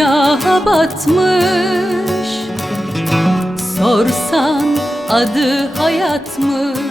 günaha batmış. Sorsan adı hayatmış